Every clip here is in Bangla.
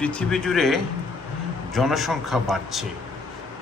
পৃথিবী জুড়ে জনসংখ্যা বাড়ছে।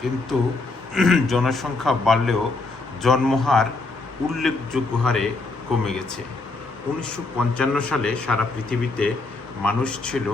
কিন্তু জনসংখ্যা বাড়লেও জন্মহার উল্লেখযোগ্য হারে কমে গেছে। উনিশশো পঞ্চান্ন সালে সারা পৃথিবীতে মানুষ ছিল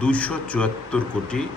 দুশো চুয়াত্তর কোটি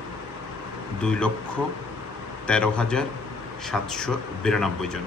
দুই লক্ষ তেরো হাজার সাতশো বিরানব্বই জন।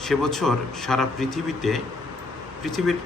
সে বছর সারা পৃথিবীতে, পৃথিবীর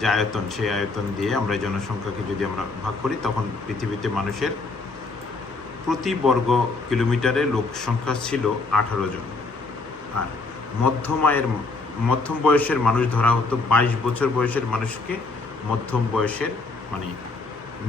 যে আয়তন, সেই আয়তন দিয়ে আমরা জনসংখ্যাকে যদি আমরা ভাগ করি, তখন পৃথিবীতে মানুষের প্রতি বর্গ কিলোমিটারে লোক সংখ্যা ছিল আঠারো জন। আর মধ্যম আয়ের মধ্যম বয়সের মানুষ ধরা হতো বাইশ বছর বয়সের মানুষকে মধ্যম বয়সের মানে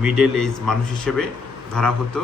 মিডল এজ মানুষ হিসেবে ধরা হতো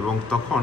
এবং তখন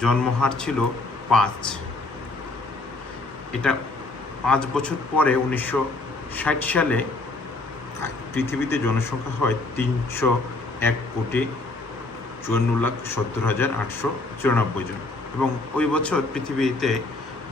জন্মহার ছিল পাঁচ। এটা পাঁচ বছর পরে উনিশশো ষাট সালে পৃথিবীতে জনসংখ্যা হয় তিনশো এক কোটি চুয়ান্ন লাখ সত্তর হাজার আটশো চুরানব্বই জন। এবং ওই বছর পৃথিবীতে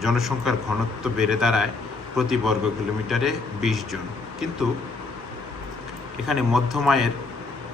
জনসংখ্যার ঘনত্ব বেড়ে দাঁড়ায় প্রতি বর্গ কিলোমিটারে বিশ জন। কিন্তু এখানে মধ্যমায়ের,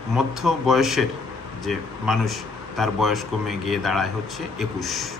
মধ্য বয়সের যে মানুষ, তার বয়স কমে গিয়ে দাঁড়ায় হচ্ছে একুশ।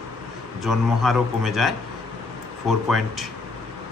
জন্মহারও কমে যায়, ফোর পয়েন্ট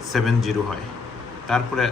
সেভেন জিরো হয়। তারপরে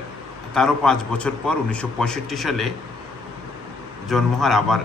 তারও পাঁচ বছর পর উনিশশো পঁয়ষট্টি সালে জন্মহার আবার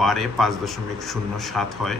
বাড়ে পাঁচ দশমিক শূন্য সাত হয়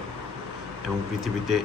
এবং পৃথিবীতে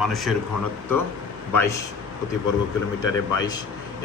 মানুষের ঘনত্ব বাইশ প্রতি বর্গ কিলোমিটারে বাইশ।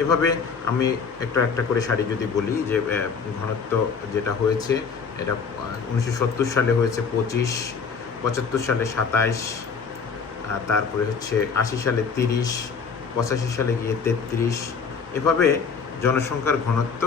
এভাবে আমি একটা একটা করে সারি যদি বলি যে ঘনত্ব যেটা হয়েছে, এটা উনিশশো সত্তর সালে হয়েছে পঁচিশ, পঁচাত্তর সালে সাতাইশ তারপরে হচ্ছে আশি সালে তিরিশ, পঁচাশি সালে গিয়ে তেত্রিশ। এভাবে জনসংখ্যার ঘনত্ব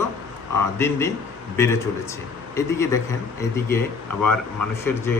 দিন দিন বেড়ে চলেছে। এদিকে দেখেন, এদিকে আবার মানুষের যে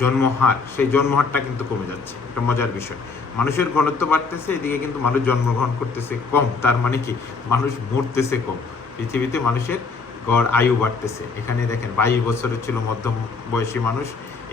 জন্মহার, সেই জন্মহারটা কিন্তু কমে যাচ্ছে। একটা মজার বিষয়। মানুষের ঘনত্ব বাড়তেছে, এদিকে কিন্তু মানুষ জন্মগ্রহণ করতেছে কম। তার মানে কি? মানুষ মরতেছে কম। পৃথিবীতে মানুষের গড়, আয়ু বাড়তেছে। এখানে দেখেন, বাইশ বছরের ছিল মধ্যম বয়সী মানুষ,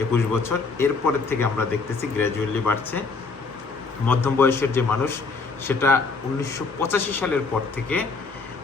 একুশ বছর। এরপরের থেকে আমরা দেখতেছি গ্র্যাজুয়ালি বাড়ছে। মধ্যম বয়সের যে মানুষ সেটা উনিশশো পঁচাশি সালের পর থেকে,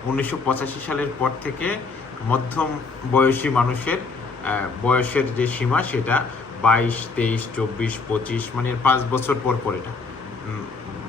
উনিশশো পঁচাশি সালের পর থেকে মধ্যম বয়সী মানুষের বয়সের যে সীমা সেটা বাইশ, তেইশ, চব্বিশ, পঁচিশ মানে পাঁচ বছর পর পর এটা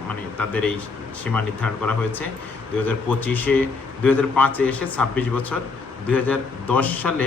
মানে তাদের এই সীমা নির্ধারণ করা হয়েছে। দু হাজার পঁচিশে দু হাজার পাঁচে এসে ছাব্বিশ বছর, দুই হাজার দশ সালে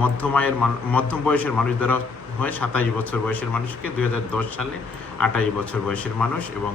মধ্যম আয়ের মধ্যম বয়সের মানুষ দ্বারা হয় সাতাইশ বছর বয়সের মানুষকে, দুই হাজার দশ সালে আঠাইশ বছর বয়সের মানুষ এবং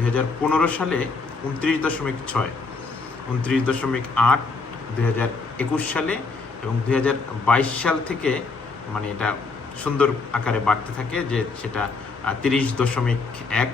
দুই হাজার পনেরো সালে উনত্রিশ দশমিক ছয়, উনত্রিশ দশমিক আট, দুই হাজার একুশ সালে এবং দুই হাজার বাইশ সাল থেকে মানে এটা সুন্দর আকারে বাড়তে থাকে যে সেটা তিরিশ দশমিক এক,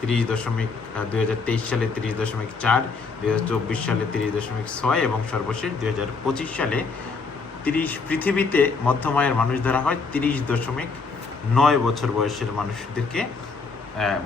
তিরিশ দশমিক দুই তেইশ সালে তিরিশ দশমিক চার, দুই চব্বিশ সালে তিরিশ দশমিক ছয় এবং সর্বশেষ দুই হাজার পঁচিশ সালে তিরিশ পৃথিবীতে মধ্যম আয়ের মানুষ ধরা হয় তিরিশ দশমিক নয় বছর বয়সের মানুষদেরকে।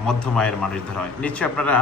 মধ্যম আয়ের মানুষ ধরা হয়। নিশ্চয়ই আপনারা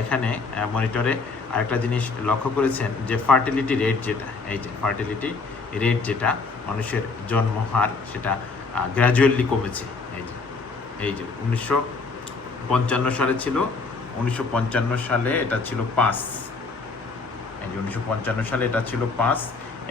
এখানে মনিটরে আরেকটা জিনিস লক্ষ্য করেছেন যে ফার্টিলিটি রেট যেটা, এই যে ফার্টিলিটি রেট যেটা মানুষের জন্মহার সেটা গ্র্যাজুয়ালি কমেছে। এই যে এই যে উনিশশো পঞ্চান্ন সালে ছিল, উনিশশো পঞ্চান্ন সালে এটা ছিল পাঁচ। এই যে উনিশশো পঞ্চান্ন সালে এটা ছিল পাঁচ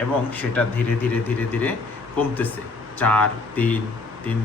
এবং সেটা ধীরে ধীরে ধীরে ধীরে কমতেছে। চার, তিন তিন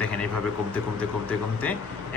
দেখেন এইভাবে কমতে কমতে কমতে কমতে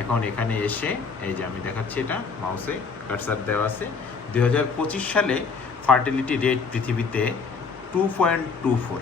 এখন এখানে এসে এই যে আমি দেখাচ্ছি এটা মাউসে কাটসার দেওয়া আছে। দুই হাজার পঁচিশ সালে ফার্টিলিটি রেট পৃথিবীতে টু পয়েন্ট টু ফোর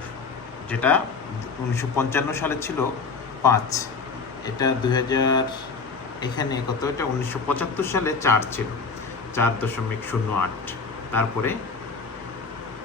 যেটা উনিশশো পঞ্চান্ন সালে ছিল পাঁচ। এটা দুই হাজার, এখানে কত? এটা উনিশশো পঁচাত্তর সালে চার ছিল, চার দশমিক শূন্য আট। তারপরে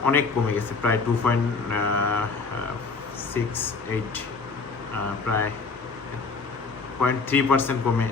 অনেক কমে গেছে, প্রায় টু পয়েন্ট সিক্স এইট প্রায় পয়েন্ট থ্রি পার্সেন্ট কমে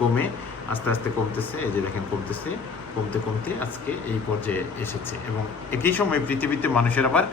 কমে আস্তে আস্তে কমতেছে, এই যে দেখেন কমতেছে, কমতে কমতে আজকে এই পর্যায়ে এসেছে। এবং একই সময় পৃথিবীতে মানুষের আবার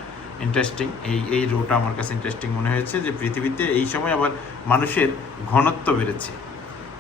ইন্টারেস্টিং এই এই রোটা আমার কাছে ইন্টারেস্টিং মনে হয়েছে যে পৃথিবীতে এই সময় আবার মানুষের ঘনত্ব বেড়েছে।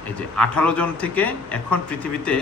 এই যে আঠারো জন থেকে এখন পৃথিবীতে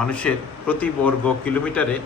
মানুষের প্রতি বর্গ কিলোমিটারে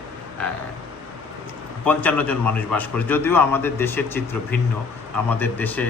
পঞ্চান্ন জন মানুষ বাস করে, যদিও আমাদের দেশের চিত্র ভিন্ন, আমাদের দেশে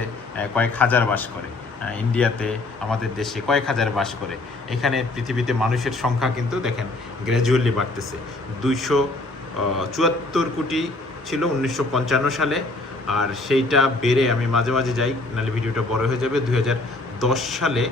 কয়েক হাজার বাস করে। ইন্ডিয়াতে আমাদের দেশে কয়েক হাজার বাস করে। এখানে পৃথিবীতে মানুষের সংখ্যা কিন্তু দেখেন গ্র্যাজুয়ালি বাড়তেছে। দুইশো চুয়াত্তর কোটি ছিল উনিশশো পঞ্চান্ন সালে, আর সেইটা বেড়ে আমি মাঝে মাঝে যাই, নাহলে ভিডিওটা বড় হয়ে যাবে। দুই সালে,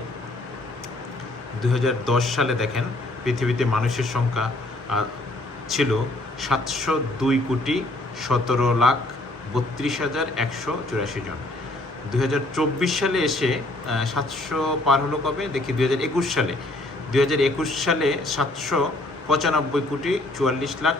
দুই হাজার দশ সালে দেখেন পৃথিবীতে মানুষের সংখ্যা ছিল সাতশো দুই কোটি সতেরো লাখ বত্রিশ হাজার একশো চুরাশি জন। দু হাজার চব্বিশ সালে এসে সাতশো পার হলো কবে? দেখি দু হাজার একুশ সালে। দু হাজার একুশ সালে সাতশো পঁচানব্বই কোটি চুয়াল্লিশ লাখ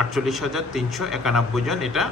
আটচল্লিশ হাজার তিনশো একানব্বই জন এটা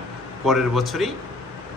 পরের বছরই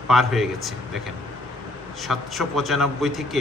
পার হয়ে গেছে, দেখেন। সাতশো পঁচানব্বই থেকে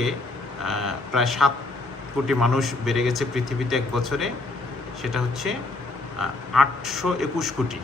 প্রায় সাত কোটি মানুষ বেড়ে গেছে পৃথিবীতে এক বছরে। সেটা হচ্ছে আটশো একুশ কোটি,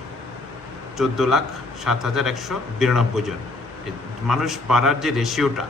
চোদ্দ লাখ সাত হাজার একশো বিরানব্বই জন। মানুষ বাড়ার যে রেশিওটা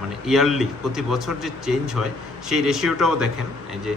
মানে ইয়ারলি প্রতি বছর যে চেঞ্জ হয়, সেই রেশিওটাও দেখেন। এই যে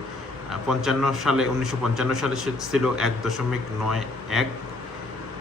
পঞ্চান্ন সালে, উনিশশো পঞ্চান্ন সালে ছিল এক দশমিক নয় এক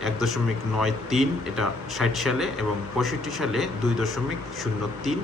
এক দশমিক নয় তিন, এটা ষাট সালে এবং পঁয়ষট্টি সালে দুই দশমিক শূন্য তিন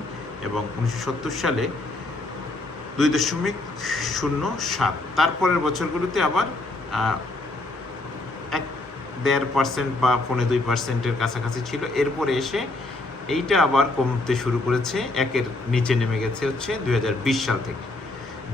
এবং উনিশশো সত্তর সালে দুই দশমিক শূন্য সাত। তারপরের বছরগুলোতে আবার এক দেড় পার্সেন্ট বা পৌনে দুই পার্সেন্টের কাছাকাছি ছিল। এরপরে এসে এইটা আবার কমতে শুরু করেছে, একের নিচে নেমে গেছে হচ্ছে দুই হাজার বিশ সাল থেকে।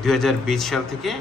দু হাজার বিশ সাল থেকে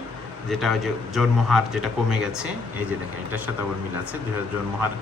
যেটা ওই যে জন্মহার যেটা কমে গেছে, এই যে দেখেন এটার সাথে আবার মিল আছে, দুই জন্মহার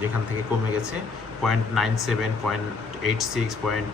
যেখান থেকে কমে গেছে, point nine seven, point eight six, point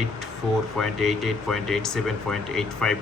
eight four, point eight eight, point eight seven, point eight five,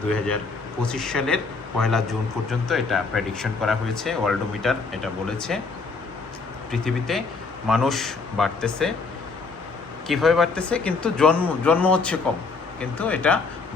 দুই হাজার পঁচিশ সালের পয়লা জুন পর্যন্ত এটা প্রেডিকশন করা হয়েছে ওয়ার্ল্ডোমিটার এটা বলেছে। পৃথিবীতে মানুষ বাড়তেছে কীভাবে বাড়তেছে? কিন্তু জন্ম জন্ম হচ্ছে কম। কিন্তু এটা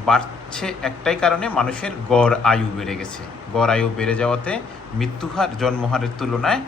বাড়ছে একটাই কারণে মানুষের গড় আয়ু বেড়ে গেছে। গড় আয়ু বেড়ে যাওয়াতে মৃত্যুহার, জন্মহারের তুলনায়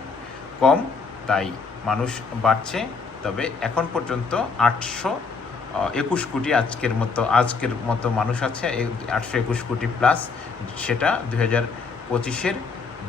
কম, তাই মানুষ বাড়ছে। তবে এখন পর্যন্ত আটশো একুশ কোটি আজকের মতো আজকের মতো মানুষ আছে আটশো একুশ কোটি প্লাস সেটা দু হাজার পঁচিশের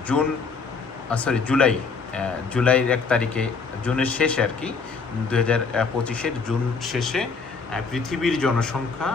জুন সরি জুলাই জুলাইয়ের এক তারিখে, জুনের শেষে আর কি। দু হাজার পঁচিশের জুন শেষে পৃথিবীর জনসংখ্যা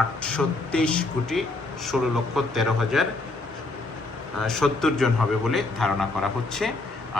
আটশো তেইশ কোটি ষোলো লক্ষ তেরো হাজার সত্তর জন হবে বলে ধারণা করা হচ্ছে।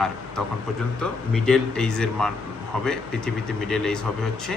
আর তখন পর্যন্ত মিডল এইজের মান হবে, পৃথিবীতে মিডল এইজ হবে হচ্ছে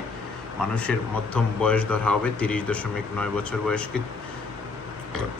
মানুষের মধ্যম বয়স ধরা হবে, তিরিশ দশমিক নয় বছর বয়সকে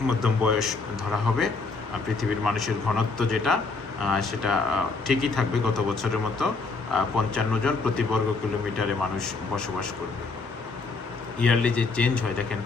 মধ্যম বয়স ধরা হবে। পৃথিবীর মানুষের ঘনত্ব যেটা সেটা ঠিকই থাকবে গত বছরের মতো পঞ্চান্ন জন প্রতি বর্গ কিলোমিটারে মানুষ বসবাস করবে। ইয়ারলি যে চেঞ্জ হয়, দেখেন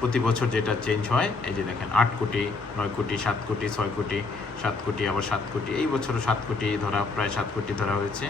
প্রতি বছর যেটা চেঞ্জ হয়, এই যে দেখেন, আট কোটি, নয় কোটি, সাত কোটি, ছয় কোটি, সাত কোটি, আবার সাত কোটি, এই বছরও সাত কোটি ধরা, প্রায় সাত কোটি ধরা হয়েছে।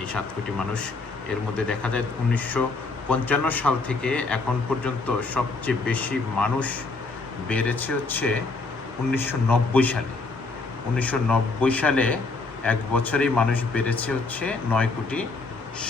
এই সাত কোটি মানুষ, এর মধ্যে দেখা যায় উনিশশো পঞ্চান্ন সাল থেকে এখন পর্যন্ত সবচেয়ে বেশি মানুষ বেড়েছে হচ্ছে উনিশশো নব্বই সালে। উনিশশো নব্বই সালে এক বছরেই মানুষ বেড়েছে হচ্ছে নয় কোটি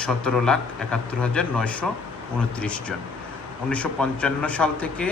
সতেরো লাখ একাত্তর হাজার নয়শো উনত্রিশ জন। উনিশশো পঞ্চান্ন সাল থেকে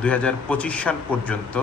দুই হাজার পঁচিশ সাল পর্যন্ত,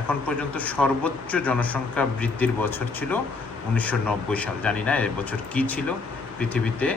এখন পর্যন্ত সর্বোচ্চ জনসংখ্যা বৃদ্ধির বছর ছিল উনিশশো নব্বই সাল। জানি না এ বছর কি ছিল। পৃথিবীতে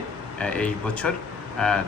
এই বছর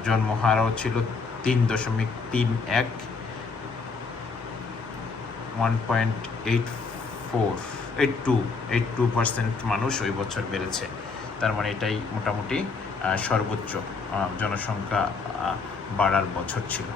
জন্মহারও ছিল তিন দশমিক তিন এক one point eight four, eight two eight two percent মানুষ ওই বছর বেড়েছে। তার মানে এটাই মোটামুটি সর্বোচ্চ জনসংখ্যা বাড়ার বছর ছিল।